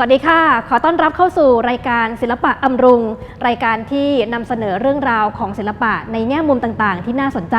สวัสดีค่ะ ขอต้อนรับเข้าสู่รายการศิลปะอำรุง รายการที่นำเสนอเรื่องราวของศิลปะในแง่มุมต่างๆ ที่น่าสนใจ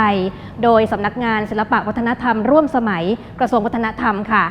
โดยสำนักงานศิลปะวัฒนธรรม ร่วมสมัยกระทรวงวัฒนธรรมค่ะ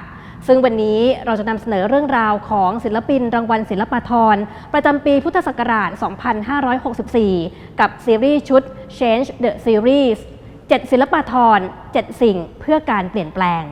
ซึ่งวันนี้เราจะนำเสนอเรื่องราวของศิลปินรางวัลศิลปาธรประจำปีพุทธศักราช 2564 กับซีรีส์ชุด Change the Series 7 ศิลปาธร7 สิ่งเพื่อการเปลี่ยนแปลง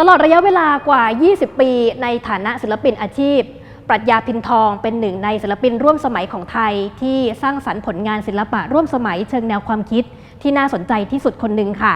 ตลอดระยะเวลากว่า 20 ปีในฐานะศิลปินอาชีพ ปรัชญาพินทองเป็นหนึ่งในศิลปินร่วมสมัยของไทย ที่สร้างสรรค์ผลงานศิลปะร่วมสมัยเชิงแนวความคิด ที่น่าสนใจที่สุดคนหนึ่งค่ะ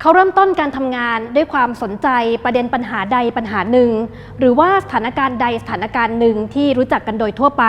เขาเริ่มต้นการทำงานด้วยความสนใจประเด็นปัญหาใดปัญหาหนึ่ง หรือว่าสถานการณ์ใดสถานการณ์หนึ่งที่รู้จักกันโดยทั่วไป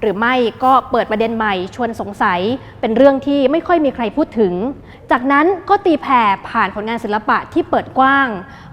หรือไม่ก็เปิดประเด็นใหม่ชวนสงสัย เป็นเรื่องที่ไม่ค่อยมีใครพูดถึง จากนั้นก็ตีแผ่ผ่านผลงานศิลปะที่เปิดกว้าง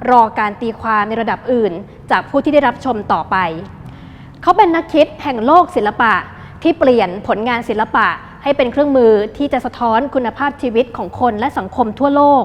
รอการตีความในระดับอื่น จากผู้ที่ได้รับชมต่อไป เขาเป็นนักคิดแห่งโลกศิลปะที่เปลี่ยนผลงานศิลปะให้เป็นเครื่องมือที่จะสะท้อนคุณภาพชีวิตของคนและสังคมทั่วโลก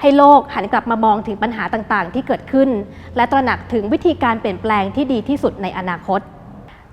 ให้โลกหันกลับมามองถึงปัญหาต่างๆ ที่เกิดขึ้น และตระหนักถึงวิธีการเปลี่ยนแปลงที่ดีที่สุดในอนาคต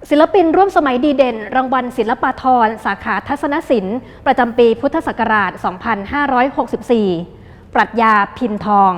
ศิลปินร่วมสมัยดีเด่น รางวัลศิลปาธร สาขาทัศนศิลป์ ประจำปีพุทธศักราช 2564 ปรัชญาพินทอง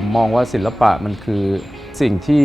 ผมมองว่าศิลปะมันคือสิ่งที่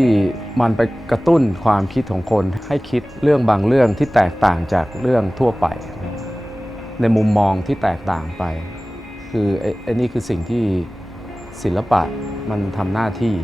มันไปกระตุ้นความคิดของคนให้คิดเรื่องบางเรื่องที่แตกต่างจากเรื่องทั่วไป ในมุมมองที่แตกต่างไป คือไอ้ไอ้นี่คือสิ่งที่ศิลปะมันทำหน้าที่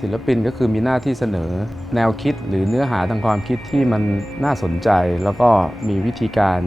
ศิลปินก็คือมีหน้าที่เสนอแนวคิดหรือเนื้อหาทางความคิดที่มันน่าสนใจ แล้วก็มีวิธีการ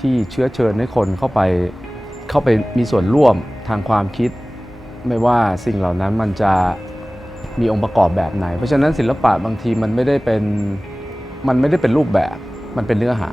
ที่เชื้อเชิญให้คนเข้าไปเข้าไปมีส่วนร่วมทางความคิด ไม่ว่าสิ่งเหล่านั้นมันจะมีองค์ประกอบแบบไหน เพราะฉะนั้นศิลปะบางทีมันไม่ได้เป็นมันไม่ได้เป็นรูปแบบ มันเป็นเนื้อหา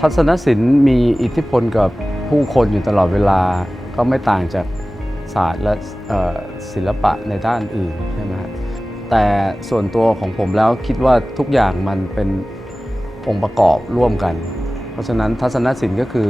ทัศนศิลป์มีอิทธิพลกับผู้คนอยู่ตลอดเวลาก็ไม่ต่างจากศาสตร์และศิลปะในด้านอื่นใช่ไหมแต่ส่วนตัวของผมแล้วคิดว่าทุกอย่างมันเป็นองค์ประกอบร่วมกัน เพราะฉะนั้นทัศนศิลป์ก็คือ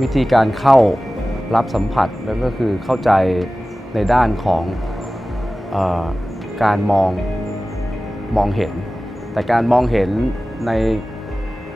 วิธีการเข้ารับสัมผัสแล้วก็คือเข้าใจในด้านของออการมองมองเห็น แต่การมองเห็นใน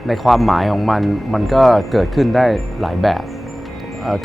ในความหมายของมันมันก็เกิดขึ้นได้หลายแบบ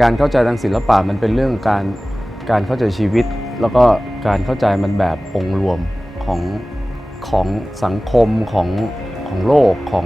การเข้าใจทางศิลปะมันเป็นเรื่องการการเข้าใจชีวิต แล้วก็การเข้าใจมันแบบองค์รวมของของสังคมของของโลกของ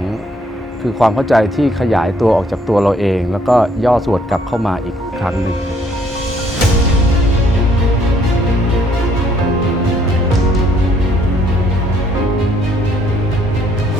คือความเข้าใจที่ขยายตัวออกจากตัวเราเอง แล้วก็ย่อส่วนกลับเข้ามาอีกครั้งหนึ่ง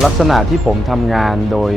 ลักษณะที่ผมทำงานโดย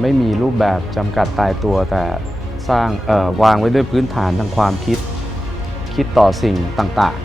ไม่มีรูปแบบจำกัดตายตัว แต่สร้างวางไว้ด้วยพื้นฐานทางความคิด คิดต่อสิ่งต่าง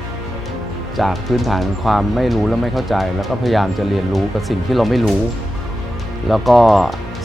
ๆ จากพื้นฐานความไม่รู้และไม่เข้าใจ แล้วก็พยายามจะเรียนรู้กับสิ่งที่เราไม่รู้ แล้วก็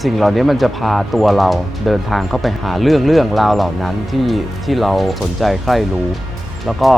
สิ่งเหล่านี้มันจะพาตัวเราเดินทางเข้าไปหาเรื่องเรื่องราวเหล่านั้นที่ที่เราสนใจใคร่รู้ แล้วก็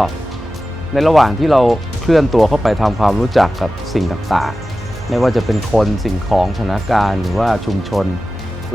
ในระหว่างที่เราเคลื่อนตัวเข้าไปทำความรู้จักกับสิ่งต่างๆ ไม่ว่าจะเป็นคนสิ่งของสถานการณ์หรือว่าชุมชน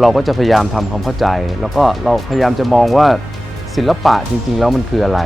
เราก็จะพยายามทำความเข้าใจ แล้วก็เราพยายามจะมองว่าศิลปะจริง ๆ แล้วมันคืออะไร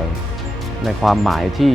ในความหมายที่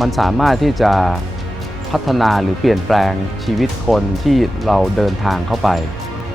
มันสามารถที่จะพัฒนาหรือเปลี่ยนแปลงชีวิตคนที่เราเดินทางเข้าไป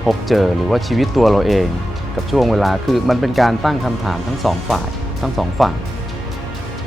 พบเจอหรือว่าชีวิตตัวเราเอง กับช่วงเวลาคือมันเป็นการตั้งคำถามทั้งสองฝ่ายทั้งสองฝั่ง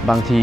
บางที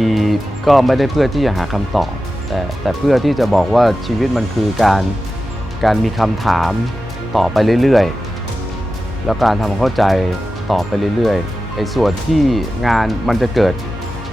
ก็ไม่ได้เพื่อที่จะหาคำตอบ แต่แต่เพื่อที่จะบอกว่าชีวิตมันคือการการมีคำถามต่อไปเรื่อยๆ แล้วการทำความเข้าใจต่อไปเรื่อยๆไอ้ส่วนที่งานมันจะเกิด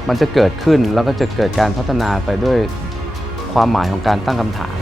มันจะเกิดขึ้นแล้วก็จะเกิดการพัฒนาไปด้วยความหมายของการตั้งคำถาม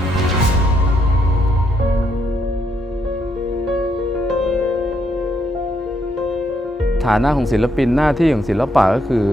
ฐานะของศิลปินหน้าที่ของศิลปะก็คือ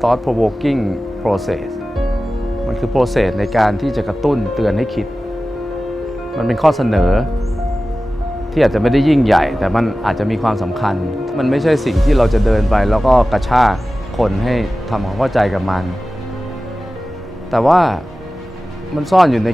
thought provoking process มันคือ process ในการที่จะกระตุ้นเตือนให้คิด มันเป็นข้อเสนอ ที่อาจจะไม่ได้ยิ่งใหญ่ แต่มันอาจจะมีความสำคัญ มันไม่ใช่สิ่งที่เราจะเดินไป แล้วก็กระชากคนให้ทำความเข้าใจกับมัน แต่ว่ามันซ่อนอยู่ใน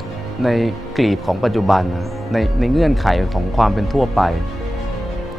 ในกลีบของปัจจุบันนะในในเงื่อนไขของความเป็นทั่วไป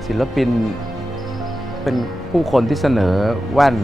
ศิลปิน เป็นผู้คนที่เสนอแว่น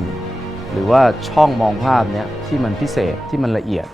หรือว่าช่องมองภาพเนี้ยที่มันพิเศษที่มันละเอียด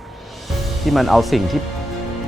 ที่มันเอาสิ่งที่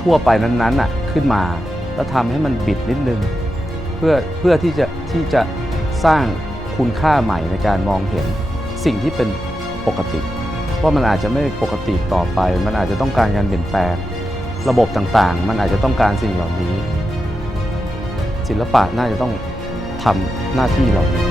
ทั่วไปนั้นๆน่ะขึ้นมา แล้วทำให้มันบิดนิดนึง เพื่อเพื่อที่จะที่จะสร้างคุณค่าใหม่ในการมองเห็นสิ่งที่เป็นปกติว่ามันอาจจะไม่ปกติต่อไป มันอาจจะต้องการการเปลี่ยนแปลง ระบบต่างๆ มันอาจจะต้องการสิ่งเหล่านี้ ศิลปะน่าจะต้องทำหน้าที่เหล่านี้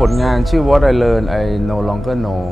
ผลงานชื่อ What I Learn I No Longer Know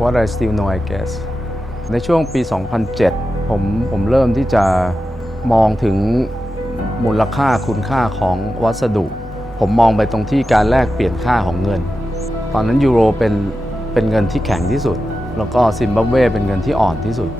What I Still Know I Guess ในช่วงปี 2007 ผมผมเริ่มที่จะมองถึงมูลค่าคุณค่าของวัสดุ ผมมองไปตรงที่การแลกเปลี่ยนค่าของเงิน ตอนนั้นยูโรเป็นเป็นเงินที่แข็งที่สุด แล้วก็ซิมบับเวเป็นเงินที่อ่อนที่สุด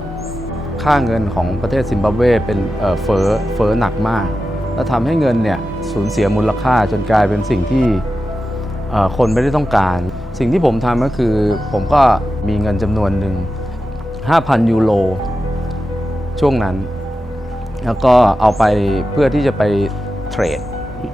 ค่าเงินของประเทศซิมบับเวเป็นเอ่อเฟอเฟ้อหนักมาก แล้วทำให้เงินเนี่ยสูญเสียมูลค่าจนกลายเป็นสิ่งที่ คนไม่ได้ต้องการ สิ่งที่ผมทำก็คือผมก็มีเงินจำนวนหนึ่ง 5,000 ยูโรช่วงนั้น แล้วก็เอาไปเพื่อที่จะไปเทรด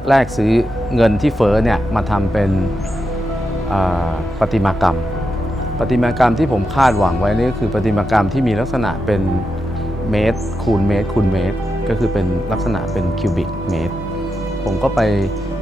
แลกซื้อเงินที่เฟ้อเนี่ยมาทำเป็นประติมากรรมประติมากรรมที่ผมคาดหวังไว้นี่ก็คือประติมากรรมที่มีลักษณะเป็นเมตรคูณเมตรคูณเมตร ก็คือเป็นลักษณะเป็นคิวบิกเมตร ผมก็ไป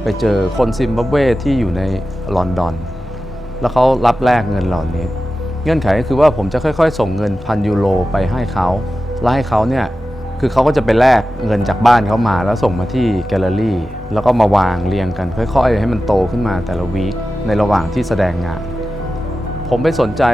ไปเจอคนซิมบับเวที่อยู่ในลอนดอน แล้วเขารับแลกเงินเหล่านี้ เงื่อนไขก็คือว่าผมจะค่อยๆ ส่งเงินพันยูโรไปให้เขาแล้วให้เขาเนี่ยคือเขาก็จะไปแลกเงินจากบ้านเขามาแล้วส่งมาที่แกลเลอรี่ แล้วก็มาวางเรียงกัน ค่อยๆ ให้มันโตขึ้นมาแต่ละวีคในระหว่างที่แสดงงาน ผมไปสนใจ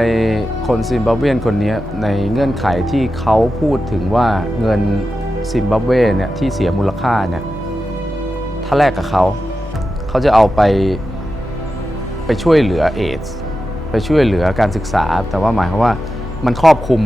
คนซิมบับเวียนคนนี้ในเงื่อนไขที่เขาพูดถึงว่าเงินซิมบับเวเนี่ยที่เสียมูลค่าเนี่ยถ้าแลกกับเขา เขาจะเอาไปไปช่วยเหลือเอดส์ไปช่วยเหลือการศึกษา แต่ว่าหมายความว่ามันครอบคลุม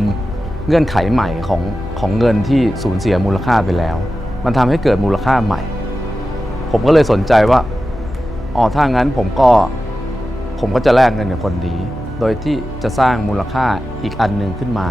เงื่อนไขใหม่ของของเงินที่สูญเสียมูลค่าไปแล้ว มันทำให้เกิดมูลค่าใหม่ ผมก็เลยสนใจว่าอ๋อถ้างั้นผมก็ผมก็จะแลกเงินกับคนนี้ โดยที่จะสร้างมูลค่าอีกอันหนึ่งขึ้นมา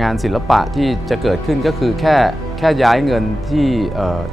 งานศิลปะที่จะเกิดขึ้นก็คือแค่แค่ย้ายเงินที่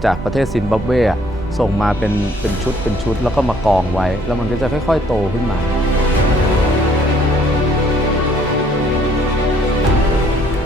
จากประเทศซิมบับเวอะ ส่งมาเป็นเป็นชุดเป็นชุดแล้วก็มากองไว้ แล้วมันก็จะค่อย ๆ โตขึ้นมา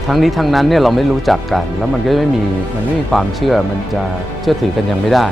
ทั้งนี้ทั้งนั้นเนี่ยเราไม่รู้จักกัน แล้วมันก็ไม่มีมันไม่มีความเชื่อมันจะเชื่อถือกันยังไม่ได้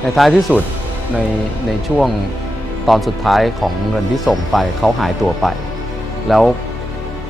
ในท้ายที่สุดในในช่วงตอนสุดท้ายของเงินที่ส่งไปเขาหายตัวไป แล้ว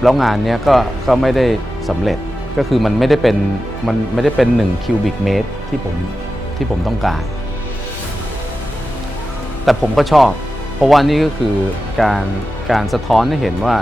แล้วงานเนี้ยก็ก็ไม่ได้สำเร็จก็คือมันไม่ได้เป็นมันไม่ได้เป็น1คิวบิกเมตรที่ผมที่ผมต้องการ แต่ผมก็ชอบ เพราะว่านี่ก็คือการการสะท้อนให้เห็นว่า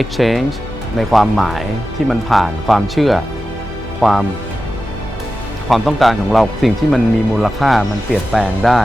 exchange ในความหมายที่มันผ่านความเชื่อ ความความต้องการของเราสิ่งที่มันมีมูลค่ามันเปลี่ยนแปลงได้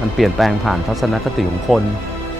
มันเปลี่ยนแปลงผ่านทัศนคติของคน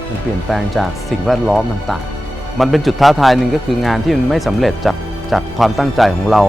มันเปลี่ยนแปลงจากสิ่งแวดล้อมต่างๆ มันเป็นจุดท้าทายหนึ่งก็คืองานที่มันไม่สำเร็จจากจากความตั้งใจของเรา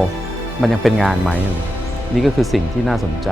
มันยังเป็นงานไหม นี่ก็คือสิ่งที่น่าสนใจ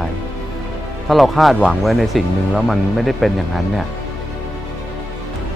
ถ้าเราคาดหวังไว้ในสิ่งหนึ่งแล้วมันไม่ได้เป็นอย่างนั้นเนี่ย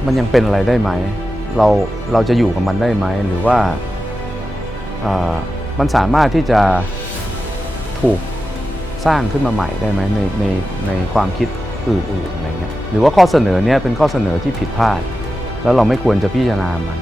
มันยังเป็นอะไรได้ไหม เราเราจะอยู่กับมันได้ไหม หรือว่ามันสามารถที่จะถูกสร้างขึ้นมาใหม่ได้ไหมในในในความคิดอื่นๆอะไรเงี้ยหรือว่าข้อเสนอเนี้ยเป็นข้อเสนอที่ผิดพลาด แล้วเราไม่ควรจะพิจารณามัน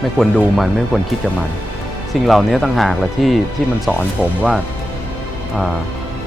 ไม่ควรดูมันไม่ควรคิดกับมัน สิ่งเหล่านี้ต่างหากแหละที่ที่มันสอนผมว่าอ่า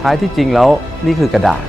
ท้ายที่จริงแล้วนี่คือกระดาษ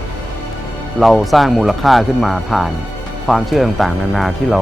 เราสร้างมูลค่าขึ้นมาผ่านความเชื่อต่างๆ นานาที่เรา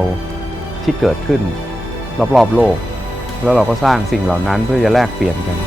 ที่เกิดขึ้นรอบๆโลก แล้วเราก็สร้างสิ่งเหล่านั้นเพื่อจะแลกเปลี่ยนกัน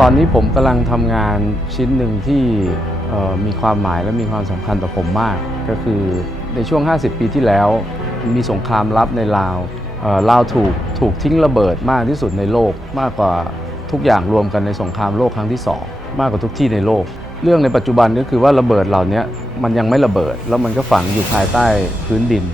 ตอนนี้ผมกำลังทำงานชิ้นหนึ่งที่ มีความหมายและมีความสำคัญต่อผมมาก ก็คือในช่วง 50 ปีที่แล้ว มีสงครามลับในลาวลาวถูกถูกทิ้งระเบิดมากที่สุดในโลก มากกว่าทุกอย่างรวมกันในสงครามโลกครั้งที่สองมากกว่าทุกที่ในโลก เรื่องในปัจจุบันก็คือว่าระเบิดเหล่านี้มันยังไม่ระเบิด แล้วมันก็ฝังอยู่ภายใต้พื้นดิน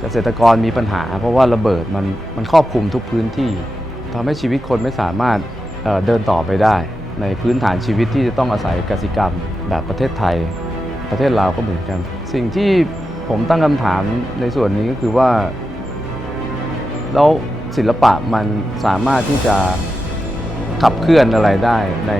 เกษตรกรมีปัญหา เพราะว่าระเบิดมันมันครอบคลุมทุกพื้นที่ทำให้ชีวิตคนไม่สามารถเเดินต่อไปได้ ในพื้นฐานชีวิตที่จะต้องอาศัยกสิกรรม แบบประเทศไทย ประเทศลาวก็เหมือนกัน สิ่งที่ผมตั้งคำถามในส่วนนี้ก็คือว่า แล้วศิลปะมันสามารถที่จะขับเคลื่อนอะไรได้ใน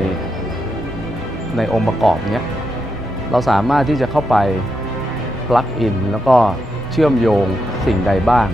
ในองค์ประกอบเนี้ยเราสามารถที่จะเข้าไปปลักอินแล้วก็เชื่อมโยงสิ่งใดบ้าง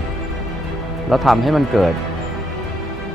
แล้วทำให้มันเกิด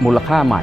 มูลค่าใหม่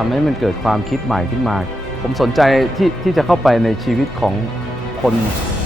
ทำให้มันเกิดความคิดใหม่ขึ้นมา ผมสนใจที่ที่จะเข้าไปในชีวิตของคน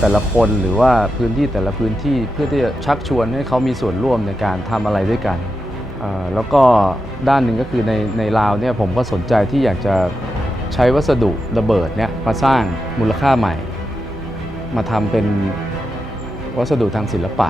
แต่ละคนหรือว่าพื้นที่แต่ละพื้นที่เพื่อที่จะชักชวนให้เขามีส่วนร่วมในการทำอะไรด้วยกัน แล้วก็ด้านหนึ่งก็คือในในลาวเนี่ยผมก็สนใจที่อยากจะใช้วัสดุระเบิดเนี่ยมาสร้างมูลค่าใหม่ มาทำเป็นวัสดุทางศิลปะ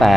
แต่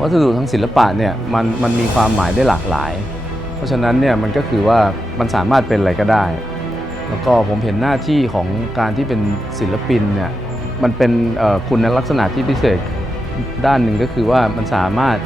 วัสดุทางศิลปะเนี่ยมันมันมีความหมายได้หลากหลาย เพราะฉะนั้นเนี่ยมันก็คือว่ามันสามารถเป็นอะไรก็ได้ แล้วก็ผมเห็นหน้าที่ของการที่เป็นศิลปินเนี่ยมันเป็นคุณลักษณะที่พิเศษด้านหนึ่งก็คือว่ามันสามารถ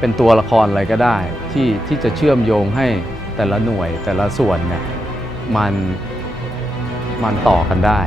เป็นตัวละครอะไรก็ได้ ที่ที่จะเชื่อมโยงให้แต่ละหน่วยแต่ละส่วนเนี่ยมันมันต่อกันได้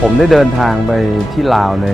ผมได้เดินทางไปที่ลาวใน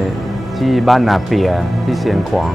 ที่บ้านนาเปียที่เซียงขวาง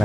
ใน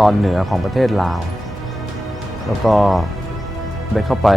ตอนเหนือของประเทศลาว แล้วก็ได้เข้าไป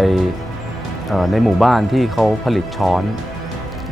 ในหมู่บ้านที่เขาผลิตช้อน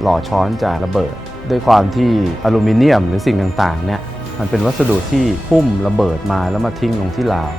หล่อช้อนจากระเบิด ด้วยความที่อลูมิเนียมหรือสิ่งต่างๆเนี่ยมันเป็นวัสดุที่พุ่มระเบิดมาแล้วมาทิ้งลงที่ลาว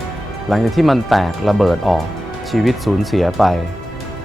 หลังจากที่มันแตกระเบิดออกชีวิตสูญเสียไป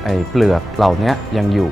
ไอ้เปลือกเหล่านี้ยังอยู่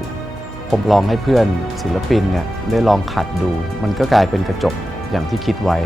ผมลองให้เพื่อนศิลปินเนี่ยได้ลองขัดดู มันก็กลายเป็นกระจกอย่างที่คิดไว้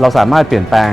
เราสามารถเปลี่ยนแปลง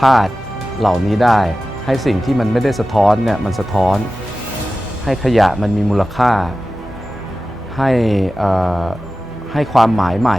ธาตุเหล่านี้ได้ ให้สิ่งที่มันไม่ได้สะท้อนเนี่ยมันสะท้อน ให้ขยะมันมีมูลค่า ให้ให้ความหมายใหม่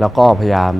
แล้วก็พยายาม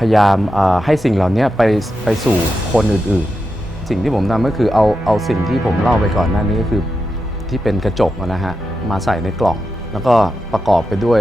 พยายามให้สิ่งเหล่านี้ไปไปสู่คนอื่นๆ สิ่งที่ผมทำก็คือเอาเอาสิ่งที่ผมเล่าไปก่อนหน้านี้ก็คือที่เป็นกระจกนะฮะ มาใส่ในกล่อง แล้วก็ประกอบไปด้วย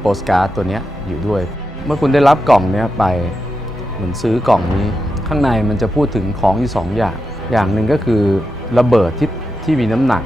โปสการ์ดตัวนี้อยู่ด้วย เมื่อคุณได้รับกล่องนี้ไปเหมือนซื้อกล่องนี้ ข้างในมันจะพูดถึงของอยู่สองอย่าง อย่างหนึ่งก็คือระเบิดที่ที่มีน้ำหนัก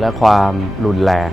และความรุนแรง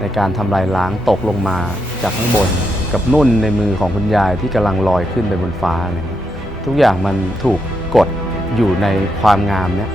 ในการทำลายล้างตกลงมาจากข้างบน กับนุ่นในมือของคุณยายที่กำลังลอยขึ้นไปบนฟ้าเงี้ยทุกอย่างมันถูกกดอยู่ในความงามเนี้ย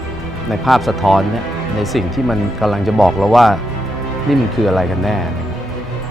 ในภาพสะท้อนเนี่ยในสิ่งที่มันกำลังจะบอกเราว่า นี่มันคืออะไรกันแน่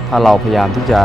ถ้าเราพยายามที่จะ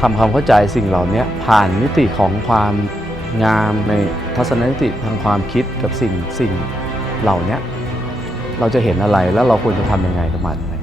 ทำความเข้าใจสิ่งเหล่านี้ผ่านมิติของความงามในทัศนคติทางความคิดกับสิ่งสิ่งเหล่านี้เราจะเห็นอะไรแล้วเราควรจะทำยังไงกับมันอะไง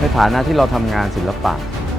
ในฐานะที่เราทำงานศิลปะ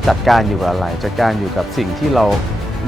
จัดการอยู่กับอะไร จัดการอยู่กับสิ่งที่เรา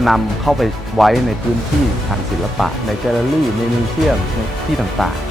นำเข้าไปไว้ในพื้นที่ทางศิลปะ ในแกลเลอรี่ในมิวเซียมในที่ต่างๆ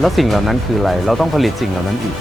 แล้วสิ่งเหล่านั้นคืออะไร เราต้องผลิตสิ่งเหล่านั้นอีก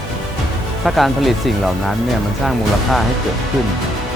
ถ้าการผลิตสิ่งเหล่านั้นเนี่ยมันสร้างมูลค่าให้เกิดขึ้น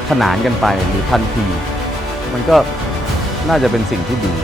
ขนานกันไปหรือทันที มันก็น่าจะเป็นสิ่งที่ดี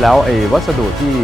แล้วไอ้วัสดุที่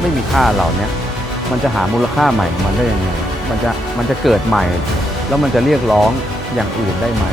ไม่มีค่าเหล่านี้มันจะหามูลค่าใหม่ของมันได้ยังไง มันจะมันจะเกิดใหม่ แล้วมันจะเรียกร้องอย่างอื่นได้ไหม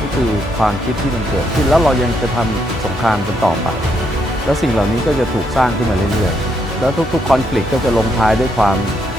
นี่คือความคิดที่มันเกิดขึ้นแล้วเรายังจะทำสงครามกันต่อไป แล้วสิ่งเหล่านี้ก็จะถูกสร้างขึ้นมาเรื่อยๆ แล้วทุกๆคอน FLICT ก็จะลงท้ายด้วยความ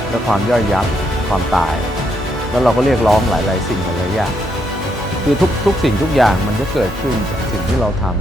และความย่อยยับความตาย แล้วเราก็เรียกร้องหลาย ๆ สิ่งหลายๆอย่างคือทุกทุกสิ่งทุกอย่างมันจะเกิดขึ้นจากสิ่งที่เราทำ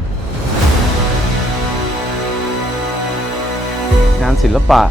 งานศิลปะ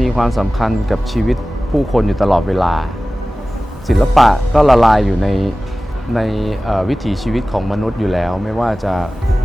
มีความสำคัญกับชีวิตผู้คนอยู่ตลอดเวลา ศิลปะก็ละลายอยู่ในในวิถีชีวิตของมนุษย์อยู่แล้ว ไม่ว่าจะ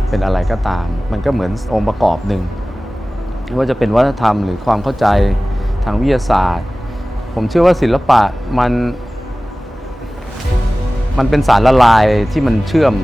เป็นอะไรก็ตาม มันก็เหมือนองค์ประกอบหนึ่ง ไม่ว่าจะเป็นวัฒนธรรมหรือความเข้าใจทางวิทยาศาสตร์ ผมเชื่อว่าศิลปะมันมันเป็นสารละลายที่มันเชื่อม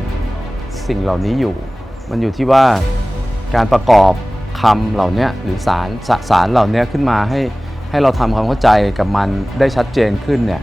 สิ่งเหล่านี้อยู่ มันอยู่ที่ว่าการประกอบคำเหล่านี้หรือสารสสารเหล่านี้ขึ้นมาให้ให้เราทำความเข้าใจกับมันได้ชัดเจนขึ้นเนี่ย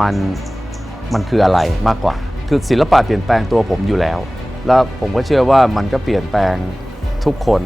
มันมันคืออะไรมากกว่า คือศิลปะเปลี่ยนแปลงตัวผมอยู่แล้ว แล้วผมก็เชื่อว่ามันก็เปลี่ยนแปลงทุกคน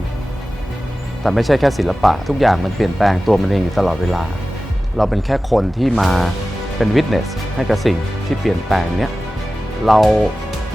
แต่ไม่ใช่แค่ศิลปะ ทุกอย่างมันเปลี่ยนแปลงตัวมันเองอยู่ตลอดเวลา เราเป็นแค่คนที่มาเป็นวิ t เนสให้กับสิ่งที่เปลี่ยนแปลงเนี้ยเรา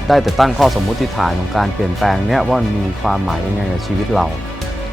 ได้แต่ตั้งข้อสมมุติฐานของการเปลี่ยนแปลงเนี้ยว่ามันมีความหมายยังไงกับชีวิตเรา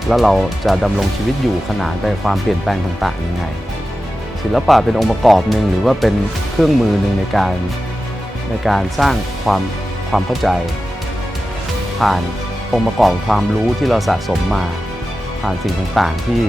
แล้วเราจะดำรงชีวิตอยู่ขนานไปความเปลี่ยนแปลงต่างๆยังไง ศิลปะเป็นองค์ประกอบหนึ่งหรือว่าเป็นเครื่องมือหนึ่งในการในการสร้างความความเข้าใจ ผ่านองค์ประกอบความรู้ที่เราสะสมมา ผ่านสิ่งต่างๆ ที่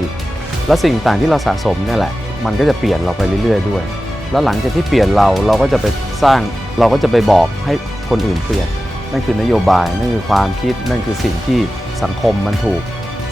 และสิ่งต่างที่เราสะสมเนี่ยแหละ มันก็จะเปลี่ยนเราไปเรื่อย ๆ ด้วย แล้วหลังจากที่เปลี่ยนเราเราก็จะไปสร้างเราก็จะไปบอกให้คนอื่นเปลี่ยน นั่นคือนโยบายนั่นคือความคิดนั่นคือสิ่งที่สังคมมันถูก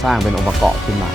สร้างเป็นองค์ประกอบขึ้นมา